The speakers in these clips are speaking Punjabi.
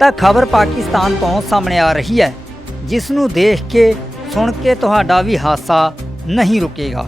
ਤਾਂ ਖਬਰ ਪਾਕਿਸਤਾਨ ਤੋਂ ਸਾਹਮਣੇ ਆ ਰਹੀ ਹੈ, ਜਿਸ ਨੂੰ ਦੇਖ ਕੇ ਸੁਣ ਕੇ ਤੁਹਾਡਾ ਵੀ ਹਾਸਾ ਨਹੀਂ ਰੁਕੇਗਾ।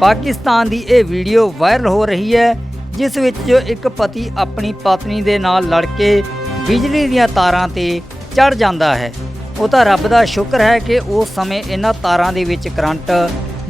ਪਾਕਿਸਤਾਨ ਦੀ ਇਹ ਵੀਡੀਓ ਵਾਇਰਲ ਹੋ ਰਹੀ ਹੈ, ਜਿਸ ਵਿੱਚ ਇੱਕ ਪਤੀ ਆਪਣੀ ਪਤਨੀ ਦੇ ਨਾਲ ਲੜ ਕੇ ਬਿਜਲੀ ਦੀਆਂ ਤਾਰਾਂ ਤੇ ਚੜ ਜਾਂਦਾ ਹੈ। ਉਹ ਤਾਂ ਰੱਬ ਦਾ ਸ਼ੁਕਰ ਹੈ ਕਿ ਉਸ ਸਮੇਂ ਇਹਨਾਂ ਤਾਰਾਂ ਦੇ ਵਿੱਚ ਕਰੰਟ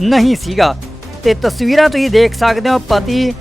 ਨਹੀਂ ਸੀਗਾ। ਤੇ ਤਸਵੀਰਾਂ ਤੁਸੀਂ ਦੇਖ ਸਕਦੇ ਹੋ, ਪਤੀ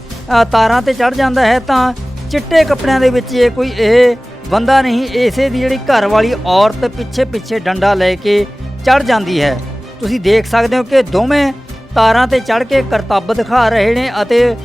ਤਾਰਾਂ ਤੇ ਚੜ ਜਾਂਦਾ ਹੈ ਤਾਂ ਚਿੱਟੇ ਕੱਪੜਿਆਂ ਦੇ ਵਿੱਚ ਇਹ ਕੋਈ ਇਹ ਬੰਦਾ ਨਹੀਂ, ਇਸੇ ਦੀ ਜਿਹੜੀ ਘਰ ਵਾਲੀ ਔਰਤ ਪਿੱਛੇ ਪਿੱਛੇ ਡੰਡਾ ਲੈ ਕੇ ਚੜ ਜਾਂਦੀ ਹੈ। ਤੁਸੀਂ ਦੇਖ ਸਕਦੇ ਹੋ ਕਿ ਦੋਵੇਂ ਤਾਰਾਂ ਤੇ ਚੜ ਕੇ ਕਰਤੱਬ ਦਿਖਾ ਰਹੇ ਨੇ ਅਤੇ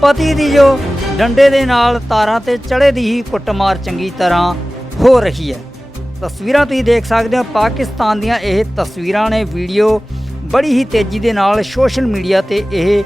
ਪਤੀ ਦੀ ਜੋ ਡੰਡੇ ਦੇ ਨਾਲ ਤਾਰਾਂ ਤੇ ਚੜੇ ਦੀ ਹੀ ਕੁੱਟਮਾਰ ਚੰਗੀ ਤਰ੍ਹਾਂ ਹੋ ਰਹੀ ਹੈ। ਤਸਵੀਰਾਂ ਤੁਸੀਂ ਦੇਖ ਸਕਦੇ ਹੋ, ਪਾਕਿਸਤਾਨ ਦੀਆਂ ਇਹ ਤਸਵੀਰਾਂ ਨੇ ਵੀਡੀਓ ਬੜੀ ਹੀ ਤੇਜ਼ੀ ਦੇ ਨਾਲ ਸੋਸ਼ਲ ਮੀਡੀਆ ਤੇ ਇਹ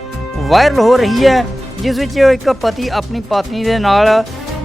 ਵਾਇਰਲ ਹੋ ਰਹੀ ਹੈ। ਜਿਸ ਵਿੱਚ ਇੱਕ ਪਤੀ ਆਪਣੀ ਪਤਨੀ ਦੇ ਨਾਲ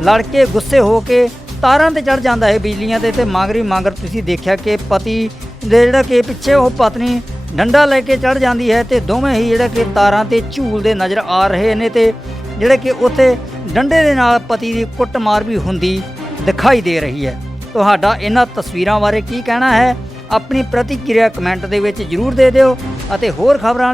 ਲੜ ਕੇ ਗੁੱਸੇ ਹੋ ਕੇ ਤਾਰਾਂ ਤੇ ਚੜ ਜਾਂਦਾ ਹੈ ਬਿਜਲੀਆਂ ਤੇ ਤੇ ਮੰਗਰੀ ਮਾਂਗਰ ਤੁਸੀਂ ਦੇਖਿਆ ਕਿ ਪਤੀ ਦੇ ਜਿਹੜਾ ਕਿ ਪਿੱਛੇ ਉਹ ਪਤਨੀ ਡੰਡਾ ਲੈ ਕੇ ਚੜ ਜਾਂਦੀ ਹੈ ਤੇ ਦੋਵੇਂ ਹੀ ਜਿਹੜਾ ਕਿ ਤਾਰਾਂ ਤੇ ਝੂਲਦੇ ਨਜ਼ਰ ਆ ਰਹੇ ਨੇ ਤੇ ਜਿਹੜੇ ਕਿ ਉੱਥੇ ਡੰਡੇ ਦੇ ਨਾਲ ਪਤੀ ਦੀ ਕੁੱਟਮਾਰ ਵੀ ਹੁੰਦੀ ਦਿਖਾਈ ਦੇ ਰਹੀ ਹੈ। ਤੁਹਾਡਾ ਇਹਨਾਂ ਤਸਵੀਰਾਂ ਬਾਰੇ ਕੀ ਕਹਿਣਾ ਹੈ? ਆਪਣੀ ਪ੍ਰਤੀਕਿਰਿਆ ਕਮੈਂਟ ਦੇ ਵਿੱਚ ਜਰੂਰ ਦੇ ਦਿਓ ਅਤੇ ਹੋਰ ਖਬਰਾਂ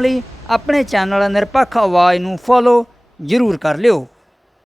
ਲਈ ਆਪਣੇ ਚੈਨਲ ਨਿਰਪੱਖ ਆਵਾਜ਼ ਨੂੰ ਫੋਲੋ ਜਰੂਰ ਕਰ ਲਿਓ।